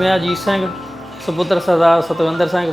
ਮੈਂ ਅਜੀਤ ਸਿੰਘ, ਸੁਪੁੱਤਰ ਸਰਦਾਰ ਸਤਵਿੰਦਰ ਸਿੰਘ,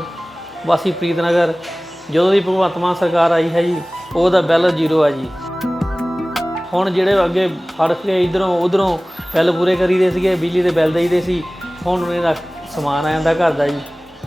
ਵਾਸੀ ਪ੍ਰੀਤਨਗਰ ਜਦੋਂ ਦੀ ਭਗਵੰਤ ਮਾਨ ਸਰਕਾਰ ਆਈ ਹੈ ਜੀ, ਉਹਦਾ ਬਿੱਲ ਜ਼ੀਰੋ ਆ ਜੀ। ਹੁਣ ਜਿਹੜੇ ਅੱਗੇ ਫੜ ਕੇ ਇਧਰੋਂ ਉਧਰੋਂ ਬਿੱਲ ਪੂਰੇ ਕਰੀਦੇ ਸੀਗੇ, ਬਿਜਲੀ ਦੇ ਬਿੱਲ ਦੇਈਦੇ ਸੀ, ਹੁਣ ਉਹਨਾਂ ਦਾ ਸਮਾਨ ਆ ਜਾਂਦਾ ਘਰ ਦਾ ਜੀ।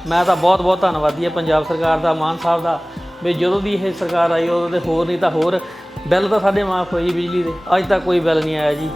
ਮੈਂ ਤਾਂ ਬਹੁਤ ਬਹੁਤ ਧੰਨਵਾਦੀ ਹਾਂ ਪੰਜਾਬ ਸਰਕਾਰ ਦਾ, ਮਾਨ ਸਾਹਿਬ ਦਾ, ਵੀ ਜਦੋਂ ਦੀ ਇਹ ਸਰਕਾਰ ਆਈ, ਉਦੋਂ ਦੇ ਹੋਰ ਨਹੀਂ ਤਾਂ ਹੋਰ। ਬਿੱਲ ਤਾਂ ਸਾਡੇ ਮਾਫ ਹੋਏ ਜੀ ਬਿਜਲੀ ਦੇ, ਅੱਜ ਤੱਕ ਕੋਈ ਬਿੱਲ ਨਹੀਂ ਆਇਆ ਜੀ।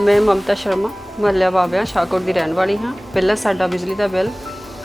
ਮੈਂ ਮਮਤਾ ਸ਼ਰਮਾ, ਮਹੱਲਾ ਬਾਬਿਆਂ, ਸ਼ਾਹਕੋਟ ਦੀ ਰਹਿਣ ਵਾਲੀ ਹਾਂ। ਪਹਿਲਾਂ ਸਾਡਾ ਬਿਜਲੀ ਦਾ ਬਿੱਲ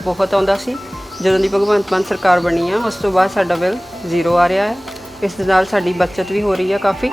ਬਹੁਤ ਆਉਂਦਾ ਸੀ। ਜਦੋਂ ਦੀ ਭਗਵੰਤ ਮਾਨ ਸਰਕਾਰ ਬਣੀ ਆ, ਉਸ ਤੋਂ ਬਾਅਦ ਸਾਡਾ ਬਿੱਲ ਜ਼ੀਰੋ ਆ ਰਿਹਾ ਹੈ। ਇਸ ਦੇ ਨਾਲ ਸਾਡੀ ਬਚਤ ਵੀ ਹੋ ਰਹੀ ਹੈ ਕਾਫੀ।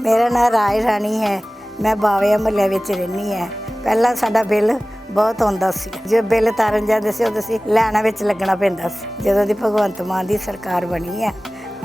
ਮੇਰਾ ਨਾਮ ਰਾਏ ਰਾਣੀ ਹੈ। ਮੈਂ ਬਾਵੇ ਮਹੱਲੇ ਵਿੱਚ ਰਹਿੰਦੀ ਹਾਂ। ਪਹਿਲਾਂ ਸਾਡਾ ਬਿੱਲ ਬਹੁਤ ਆਉਂਦਾ ਸੀ। ਜੇ ਬਿੱਲ ਤਾਰਨ ਜਾਂਦੇ ਸੀ, ਉਦੋਂ ਅਸੀਂ ਲਾਈਨਾਂ ਵਿੱਚ ਲੱਗਣਾ ਪੈਂਦਾ ਸੀ। ਜਦੋਂ ਦੀ ਭਗਵੰਤ ਮਾਨ ਦੀ ਸਰਕਾਰ ਬਣੀ ਹੈ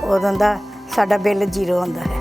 ਉਦੋਂ ਦਾ ਸਾਡਾ ਬਿੱਲ ਜ਼ੀਰੋ ਆਉਂਦਾ ਹੈ।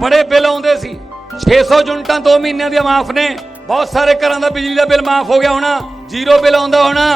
ਬੜੇ ਬਿੱਲ ਆਉਂਦੇ ਸੀ। 600 ਯੂਨਿਟਾਂ 2 ਮਹੀਨਿਆਂ ਦੀਆਂ ਮਾਫ ਨੇ। ਬਹੁਤ ਸਾਰੇ ਘਰਾਂ ਦਾ ਬਿਜਲੀ ਦਾ ਬਿੱਲ ਮਾਫ ਹੋ ਗਿਆ ਹੋਣਾ। ਜ਼ੀਰੋ ਬਿੱਲ ਆਉਂਦਾ ਹੋਣਾ।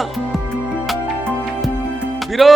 ਵੀਰੋ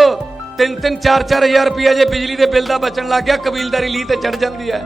3-3 4-4000 ਰੁਪਏ ਜੇ ਬਿਜਲੀ ਦੇ ਬਿੱਲ ਦਾ ਬਚਣ ਲੱਗ ਗਿਆ, ਕਬੀਲਦਾਰੀ ਲੀ ਤੇ ਚੜ ਜਾਂਦੀ ਹੈ।